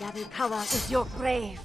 Yarikawa is your grave.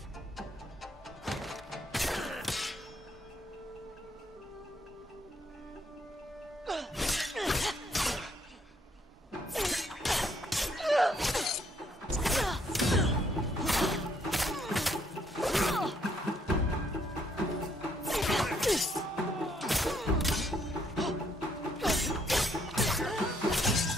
What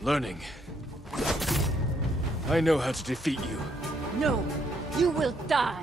Learning. I know how to defeat you. No, you will die.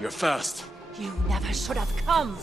You're fast. You never should have come.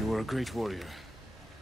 You were a great warrior.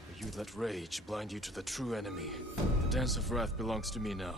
But you let rage blind you to the true enemy. The Dance of Wrath belongs to me now.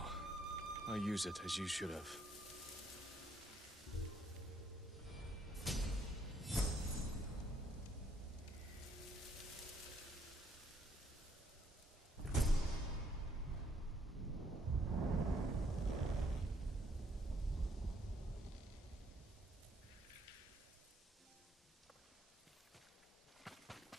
I use it as you should have.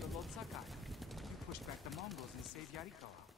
You're Lord Sakai. You pushed back the Mongols and saved Yarikawa.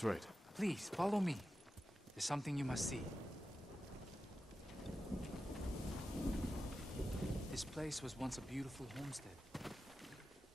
That's right. Please, follow me. There's something you must see. This place was once a beautiful homestead.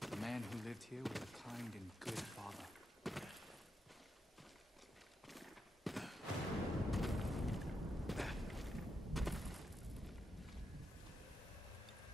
The man who lived here was a kind and good father.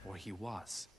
Or he was.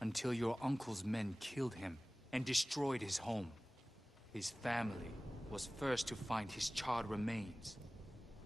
Until your uncle's men killed him and destroyed his home. His family was first to find his charred remains.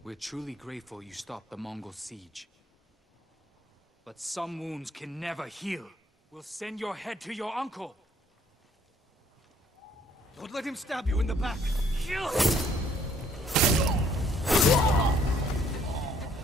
We're truly grateful you stopped the Mongol siege. But some wounds can never heal. We'll send your head to your uncle. Don't let him stab you in the back. Kill him!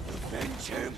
Avenge him.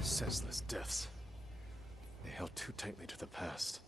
Senseless deaths. Too tightly to the past.